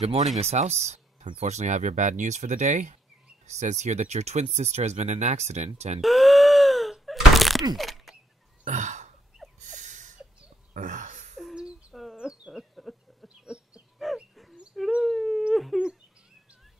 Good morning, Miss House. Unfortunately, I have your bad news for the day. says here that your twin sister has been in an accident and.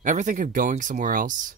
Ever think of going somewhere else?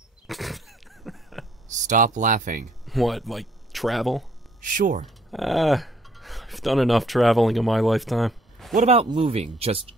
Stop laughing. What, like travel? Sure. Uh, I've done enough traveling in my lifetime. What about moving? Just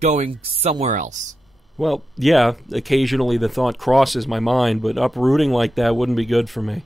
going somewhere else? Well, yeah, occasionally the thought crosses my mind, but uprooting like that wouldn't be good for me.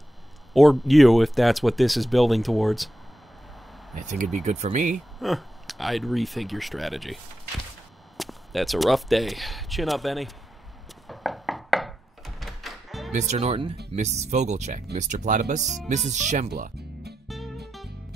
Or you, if that's what this is building towards. I think it'd be good for me. Huh. I'd rethink your strategy. That's a rough day. Chin up, Benny. Mr. Norton, Mrs. Vogelcheck, Mr. Platypus, Mrs. Shembla.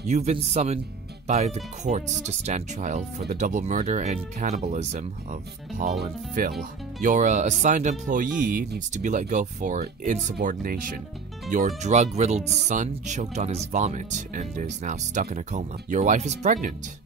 You've been summoned by the courts to stand trial for the double murder and cannibalism of Paul and Phil. Your uh, assigned employee needs to be let go for insubordination. Your drug riddled son choked on his vomit and is now stuck in a coma. Your wife is pregnant.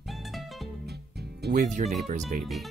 With your neighbor's baby.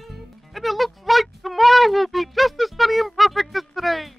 And it looks like tomorrow will be just as sunny and perfect as today.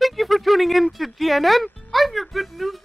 Thank you for tuning in to GNN. I'm your good reminding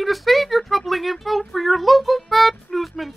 you to save your troubling info for your local bad newsman.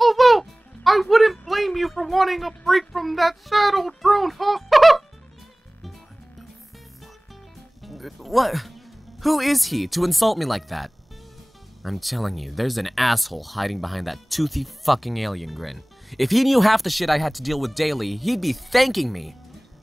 Although, I wouldn't blame you for wanting a break from that sad old drone, huh? What? Who is he to insult me like that? I'm telling you, there's an asshole hiding behind that toothy fucking alien grin. If he knew half the shit I had to deal with daily, he'd be thanking me.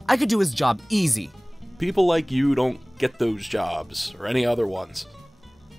I could do his job easy. People like you don't get those jobs, or any other ones.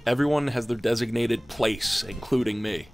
Everyone has their designated place, including me.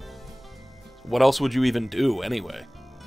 What else would you even do, anyway?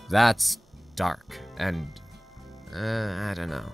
That's dark, and. Uh, I don't know.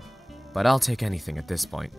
But I'll take anything at this point.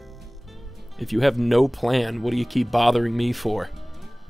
If you have no plan, what do you keep bothering me for?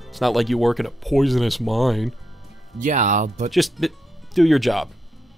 It's not like you work in a poisonous mine. Yeah, but. Just do your job.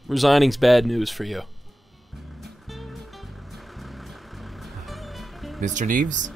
Resigning's bad news for you. Mr. Neves?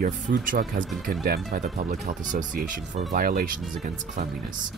Your food truck has been condemned by the Public Health Association for violations against cleanliness.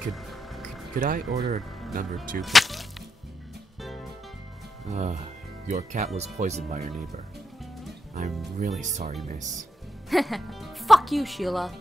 Could, could, I order a number two? Uh, your cat was poisoned by your neighbor. I'm really sorry, miss. Fuck you, Sheila.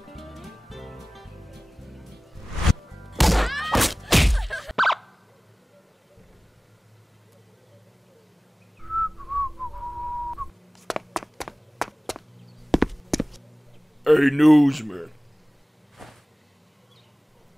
Hey, newsman.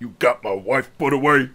You got my wife put away?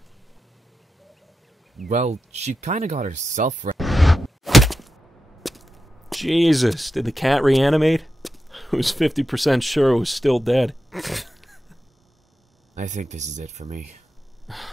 Well, she kinda got herself right. Jesus, did the cat reanimate? I was 50% sure it was still dead. I think this is it for me.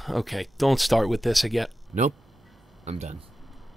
Okay, don't start with this again. Nope. I'm done.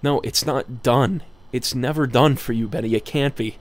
No, it's not done. It's never done for you, Benny. It can't be.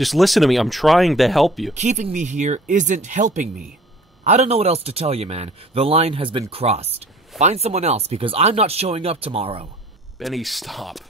Just listen to me. I'm trying to help you. Keeping me here isn't helping me. I don't know what else to tell you, man. The line has been crossed. Find someone else because I'm not showing up tomorrow. Benny, stop.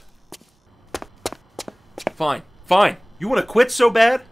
Fine, fine. You want to quit so bad?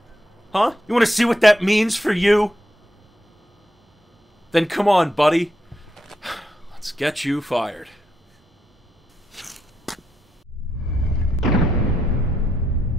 Huh? You want to see what that means for you? Then come on, buddy. Let's get you fired.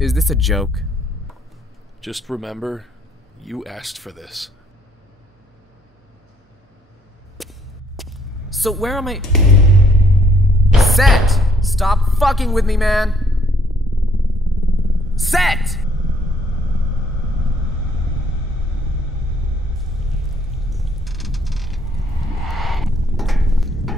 Is this a joke? Just remember, you asked for this. So where am I? Set! Stop fucking with me, man!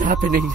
Happening?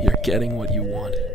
You're getting what you wanted.